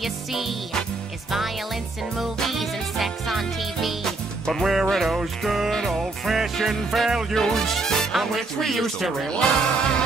you see is violence in movies and sex on TV. But where are those good old fashioned values on which we used to rely?